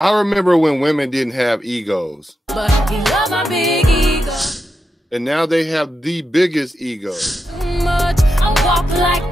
I remember when women didn't have egos. But he loved my big ego. And now they have the biggest ego. Like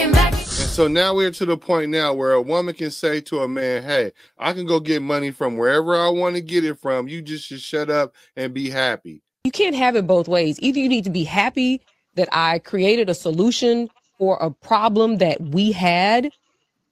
and so now we're to the point now where a woman can say to a man, Hey, I can go get money from wherever I want to get it from. You just should shut up and be happy. You can't have it both ways. Either you need to be happy that I created a solution for a problem that we had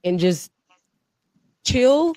and just chill,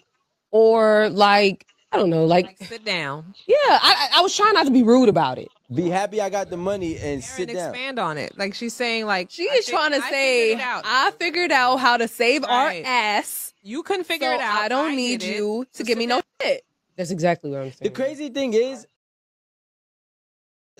or like, I don't know, like, like sit down. Yeah, I, I was trying not to be rude about it. Be happy I got the money and Aaron, sit expand down. Expand on it. Like she's saying, like she is trying to I say, figured I figured out how to save right. our ass. You couldn't figure so it out. I don't I need you to give me no shit. That's exactly what I'm saying. The crazy thing is,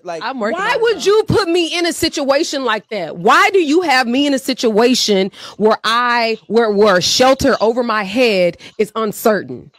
like, I'm working. Why would you put me in a situation like that? Why do you have me in a situation where I where where shelter over my head is uncertain?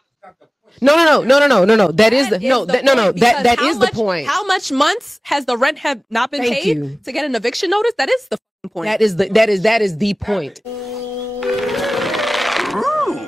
No, no, no, no, no, no, no, no. That, that is the no, that, no, no. That that is much, the point. How much months has the rent have not been Thank paid you. to get an eviction notice? That is the point. That is the that is that is the point.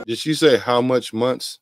Did she say how much months?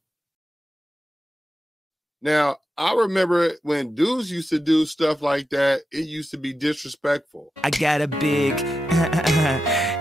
Now, I remember when dudes used to do stuff like that, it used to be disrespectful. I got a big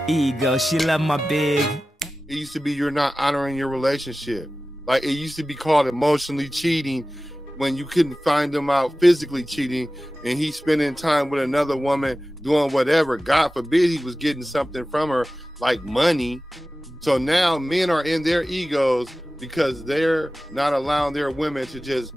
ego. She love my big. It used to be you're not honoring your relationship. Like it used to be called emotionally cheating when you couldn't find him out physically cheating and he's spending time with another woman doing whatever. God forbid he was getting something from her like money. So now men are in their egos because they're not allowing their women to just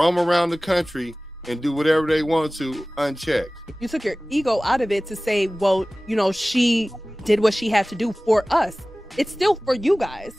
roam around the country and do whatever they want to unchecked. You took your ego out of it to say, well, you know, she did what she had to do for us. It's still for you guys.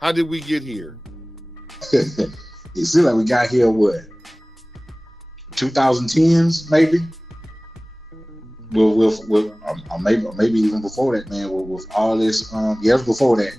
How did we get here? it seems like we got here what 2010s maybe. With with, with um, uh, maybe maybe even before that, man. With, with all this, um, yeah, before that.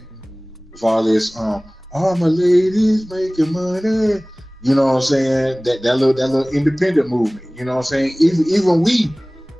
With all this, um, all my ladies making money. You know what I'm saying? That that little that little independent movement. You know what I'm saying? Even even we,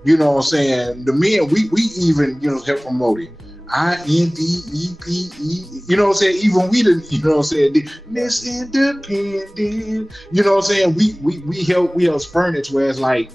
you know what I'm saying? The men we we even you know help promote it. I N D E P E. You know what I'm saying? Even we didn't, you know what I'm saying? Miss Independent. You know what I'm saying? We we we help we help spurn it where it's like,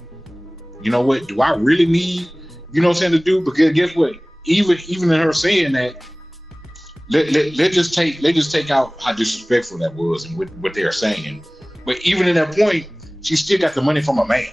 you know what, do I really need, you know what I'm saying, to do? Because guess what? Even even in her saying that, let, let, let just take let just take out how disrespectful that was and what, what they're saying. But even in that point, she still got the money from a man.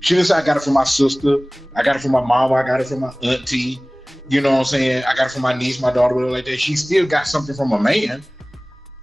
She just I got it from my sister, I got it from my mama, I got it from my auntie, you know what I'm saying? I got it from my niece, my daughter, whatever like that. She still got something from a man.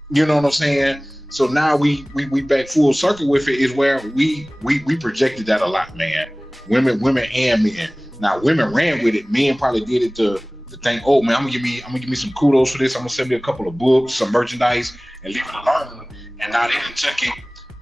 You know what I'm saying? So now we we we back full circle with it is where we we we projected that a lot, man. Women, women and men. Now women ran with it. Men probably did it to to think, oh man, I'm gonna give me I'm gonna give me some kudos for this. I'm gonna send me a couple of books, some merchandise, and leave it alone. And now they took it,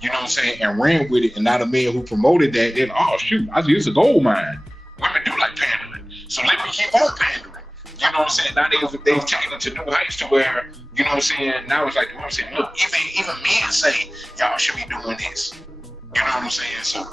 you know what I'm saying, and ran with it. And now the men who promoted that, then oh shoot, I it's a gold mine. Women do like pandering. So let me keep on pandering. You know what I'm saying? Now they've, they've taken it to new heights to where, you know what I'm saying? Now it's like, you know what I'm saying? Look, even, even men say, y'all should be doing this. You know what I'm saying? So.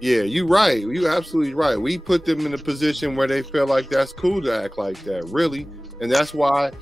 Yeah, you right. You absolutely right. We put them in a position where they feel like that's cool to act like that, really. And that's why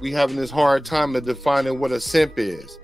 we having this hard time of defining what a simp is.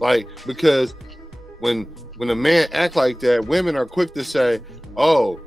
Like, because when when a man act like that, women are quick to say, "Oh,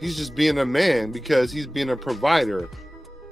he's just being a man because he's being a provider.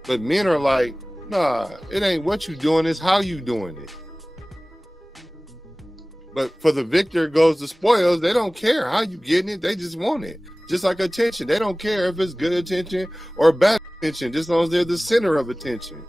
But men are like, nah, it ain't what you doing, it's how you doing it. But for the victor goes the spoils, they don't care how you getting it, they just want it. Just like attention. They don't care if it's good attention or bad attention, just as long as they're the center of attention.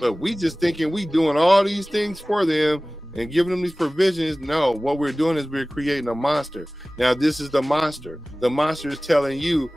But we just thinking we doing all these things for them and giving them these provisions. No, what we're doing is we're creating a monster. Now, this is the monster. The monster is telling you,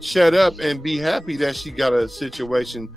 shut up and be happy that she got a situation,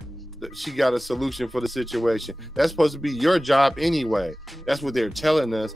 she got a solution for the situation. That's supposed to be your job anyway. That's what they're telling us.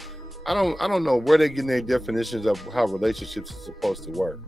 I don't I don't know where they're getting their definitions of how relationships are supposed to work.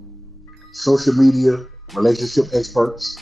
Social media, relationship experts.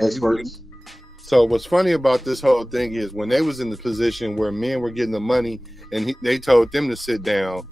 Experts. So what's funny about this whole thing is when they was in the position where men were getting the money and he, they told them to sit down,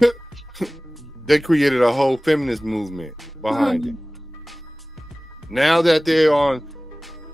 they created a whole feminist movement behind mm-hmm. it. Now that they're on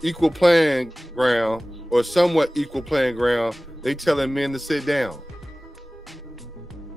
equal playing ground or somewhat equal playing ground, they telling men to sit down.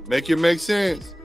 Make it make sense.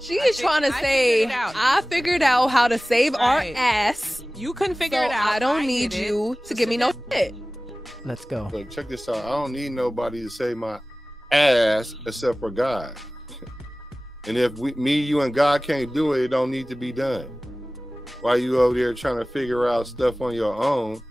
She is trying to I say, figured. I figured out how to save our ass. You couldn't figure so it out. I don't need did it. you to give me no sit shit. Let's go. Look, check this out. I don't need nobody to save my ass except for God. And if we, me, you, and God can't do it, it don't need to be done. Why you over there trying to figure out stuff on your own,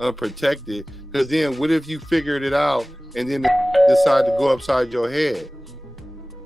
unprotected? Because then, what if you figured it out and then decide to go upside your head,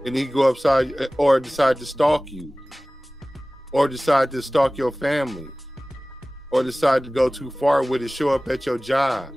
and he go upside, or decide to stalk you, or decide to stalk your family, or decide to go too far with it, show up at your job?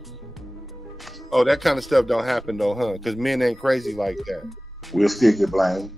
Oh, that kind of stuff don't happen though, huh? Because men ain't crazy like that. We'll still get blamed.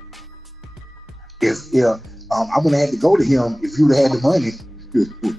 If yeah, um, I wouldn't have to go to him if you'd have had the money.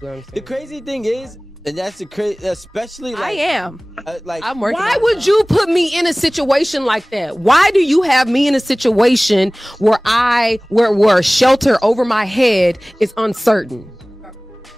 The crazy thing is, and that's the crazy, especially like I am. uh, like I'm working. Why on it. would you put me in a situation like that? Why do you have me in a situation where I where where shelter over my head is uncertain?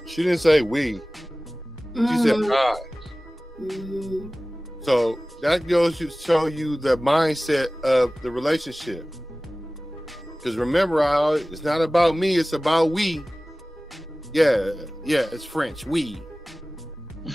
She didn't say we. She said Mhm. I. Mhm. So that goes to show you the mindset of the relationship. Because remember, I, it's not about me; it's about we. Yeah, yeah, it's French, we.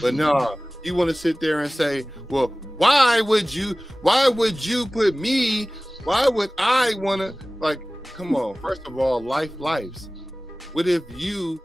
But no, you want to sit there and say, "Well, why would you? Why would you put me? Why would I want to?" Like, come on. First of all, life, lives. What if you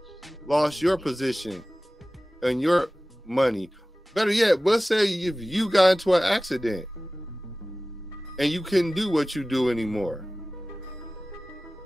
lost your position and your money? Better yet, let's say if you got into an accident and you couldn't do what you do anymore.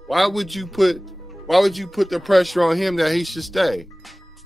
Why would you put why would you put the pressure on him that he should stay?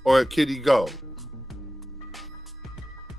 Or could he go?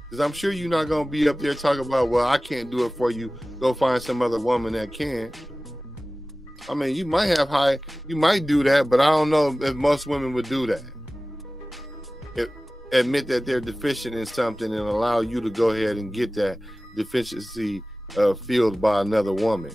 Because I'm sure you're not gonna be up there talking about, well, I can't do it for you. Go find some other woman that can. I mean, you might have high, you might do that, but I don't know if most women would do that admit that they're deficient in something and allow you to go ahead and get that deficiency uh, filled by another woman.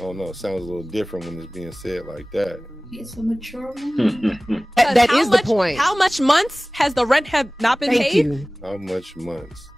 Oh no, it sounds a little different when it's being said like that. It's a mature woman. That, that How is much- the point. How much months has the rent have not been Thank paid? you. How much months?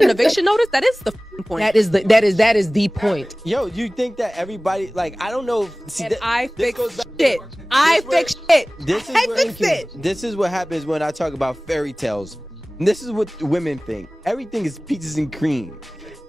An eviction notice? That is the point. That is the that is that is the point. yo, you think that everybody like I don't know. If, see, and that- I this fix shit. I fix shit. This is I where fixed it. This is what happens when I talk about fairy tales. And this is what women think. Everything is peaches and cream.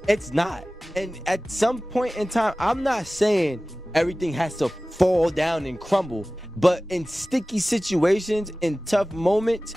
It's not. And at some point in time, I'm not saying everything has to fall down and crumble, but in sticky situations, in tough moments,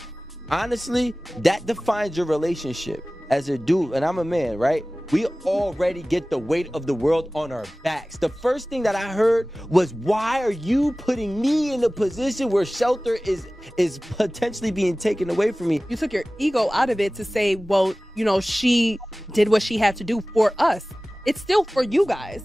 honestly, that defines your relationship as a dude. And I'm a man, right? We already get the weight of the world on our backs. The first thing that I heard was, "Why are you putting me in a position where shelter is is potentially being taken away from me?" You took your ego out of it to say, well, you know, she did what she had to do for us. It's still for you guys.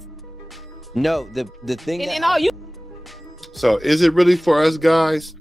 No, the the thing And, that and all you So is it really for us guys?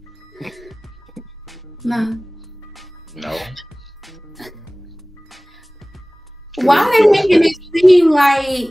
no. no. Why they making it seem like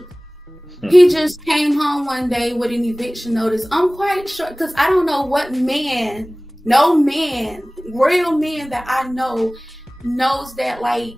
he just came home one day with an eviction notice? I'm quite sure because I don't know what man, no man, real man that I know knows that like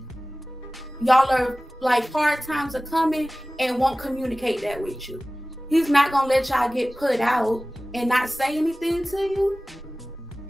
y'all are like hard times are coming and won't communicate that with you. He's not gonna let y'all get put out and not say anything to you.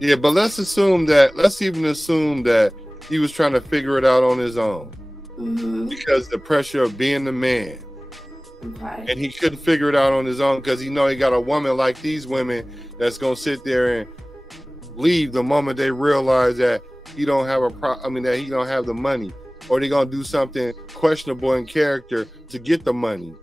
Yeah, but let's assume that let's even assume that he was trying to figure it out on his own hmm because the pressure of being the man. Okay. and he couldn't figure it out on his own because he know he got a woman like these women that's gonna sit there and leave the moment they realize that he don't have a pro. I mean that he don't have the money, or they gonna do something questionable in character to get the money.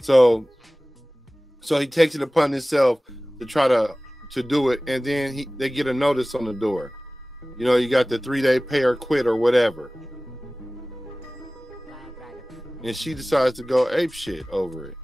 So, so he takes it upon himself to try to to do it, and then he they get a notice on the door. You know, you got the three day pay or quit or whatever. And she decides to go ape shit over it.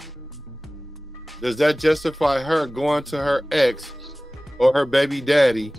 Does that justify her going to her ex or her baby daddy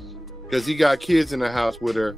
because he got kids in the house with her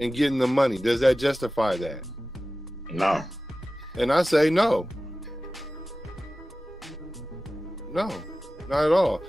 and getting the money? Does that justify that? No. And I say no. No, not at all.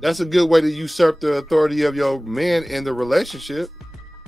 That's a good way to usurp the authority of your man in the relationship.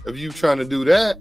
If you trying to do that,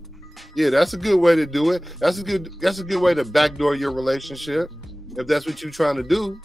yeah, that's a good way to do it. That's a good that's a good way to backdoor your relationship. If that's what you're trying to do.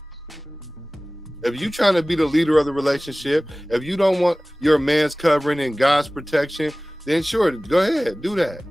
If you're trying to be the leader of the relationship, if you don't want your man's covering and God's protection, then sure, go ahead, do that.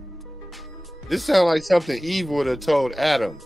This sounds like something evil would have told Adam.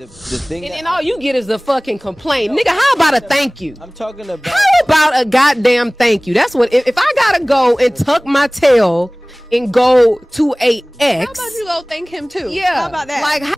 The, the thing And, that and all you get is a fucking complaint, nigga. How about a thank you? I'm talking about How about a goddamn thank you? That's what. If, if I gotta go and tuck my tail and go to a How about you go thank him too? yeah, How about that? Like, how,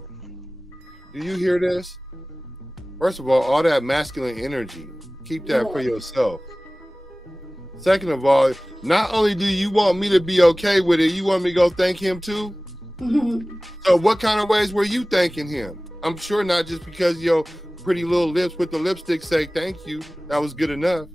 Do you hear this? First of all, all that masculine energy, keep that for yourself. Second of all, not only do you want me to be okay with it, you want me to go thank him too. So, what kind of ways were you thanking him? I'm sure not just because your pretty little lips with the lipstick say thank you. That was good enough.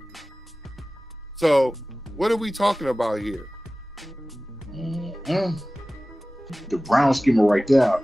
So, what are we talking about here? Mm-mm. The brown skimmer right there,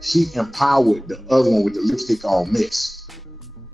she empowered the other one with the lipstick on mess.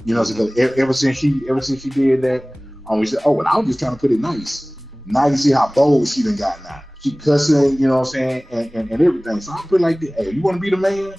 You know, so 'cause e- ever since she ever since she did that, um, we said, oh, well, I was just trying to put it nice. Now you see how bold she done got now. She cussing, you know what I'm saying, and, and, and everything. So I put like this, hey, you want to be the man?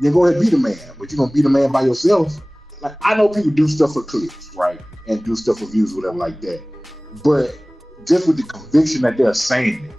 Then go ahead and be the man. But you're gonna be the man by yourself. Like I know people do stuff for clicks, right? And do stuff for views, whatever like that. But just with the conviction that they're saying it,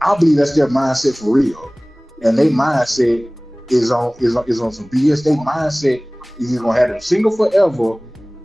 I believe that's their mindset for real. And their mindset is on is on, is on some BS. Their mindset is either gonna have them single forever, or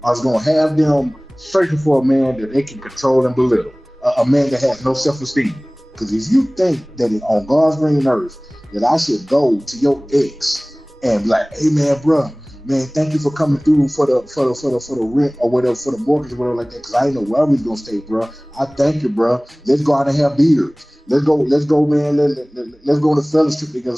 it's gonna have them searching for a man that they can control and belittle. A, a man that has no self-esteem. Because if you think that it, on God's green earth that I should go to your ex and be like, hey man, bro, man, thank you for coming through for the for the for the for the rent or whatever for the mortgage or whatever like that. Because I didn't know where we was gonna stay, bro. I thank you, bro. Let's go out and have beers. Let's go, let's go, man. Let, let, let, let's go on a fellowship together,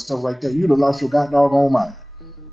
stuff like that. You'd have lost your god dog on mind.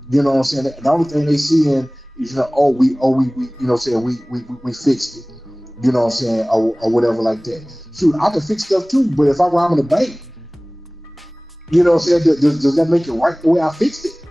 You know what I'm saying? The only thing they seeing is you know, oh, we, oh, we, we you know, what I'm saying we, we, we fixed it. You know what I'm saying, or, or whatever like that. Shoot, I can fix stuff too, but if I rob in the bank, you know what I'm saying, does, does, does that make it right the way I fixed it?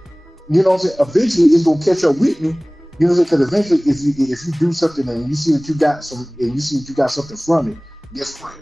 You know what I'm saying? Eventually, it's gonna catch up with me. You know what I'm saying? Because eventually, if you if you do something and you see that you got some, and you see that you got something from it, guess what?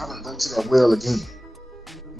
I'm gonna go to that well again.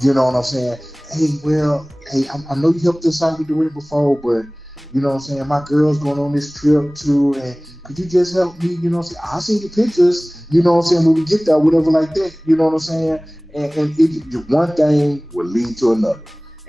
You know what I'm saying? Hey, well, hey, I, I know you helped us out with the rent before, but you know what I'm saying? My girl's going on this trip too, and could you just help me? You know what I'm saying? I'll see the pictures, you know what I'm saying, when we get there, whatever like that, you know what I'm saying? And, and it, one thing will lead to another.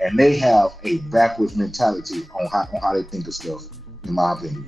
And they have a backwards mentality on how, on how they think of stuff, in my opinion.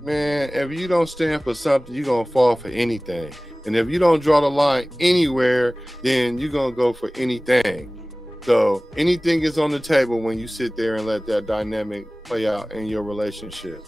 Man, if you don't stand for something, you're gonna fall for anything. And if you don't draw the line anywhere, then you're gonna go for anything. So anything is on the table when you sit there and let that dynamic play out in your relationship.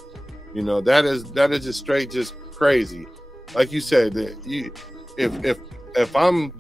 You know, that is that is just straight just crazy. Like you said, that you if if if I'm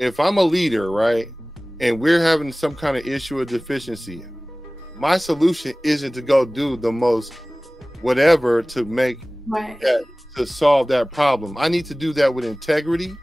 if I'm a leader, right, and we're having some kind of issue or deficiency, my solution isn't to go do the most whatever to make Right. that to solve that problem. I need to do that with integrity.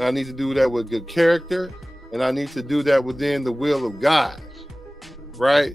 I need to do that with good character, and I need to do that within the will of God. Right?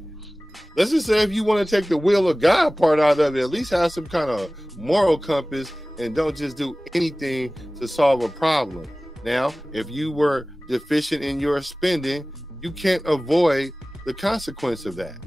Let's just say if you want to take the will of God part out of it, at least have some kind of moral compass and don't just do anything to solve a problem. Now, if you were deficient in your spending, you can't avoid the consequence of that.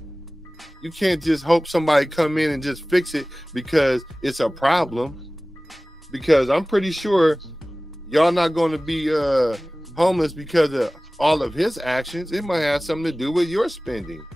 You can't just hope somebody come in and just fix it because it's a problem. Because I'm pretty sure y'all not going to be uh, homeless because of all of his actions. It might have something to do with your spending.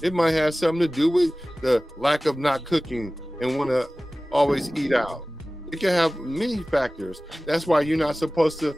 It might have something to do with the lack of not cooking and want to always eat out. It can have many factors. That's why you're not supposed to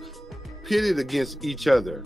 pit it against each other.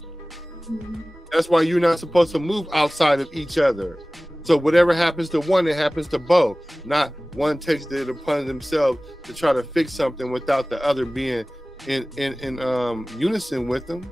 That's why you're not supposed to move outside of each other. So whatever happens to one, it happens to both. Not one takes it upon themselves to try to fix something without the other being in in, in um, unison with them.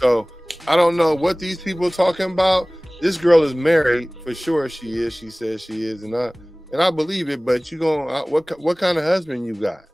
So I don't know what these people are talking about. This girl is married for sure. She is. She says she is, and I and I believe it. But you going what what kind of husband you got?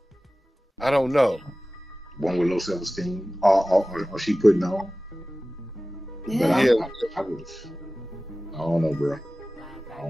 I don't know. One with low self esteem, or, or, or, or she putting on. But I, Yeah. I, I, was, I don't know, bro.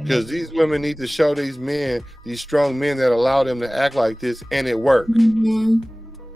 Because these women need to show these men, these strong men that allow them to act like this, and it worked. Mhm.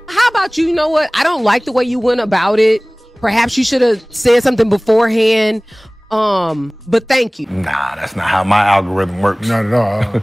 How about you? You know what? I don't like the way you went about it. Perhaps you should have said something beforehand. Um, but thank you. Nah, that's not how my algorithm works. Not at all.